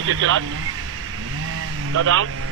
Is it? Go down.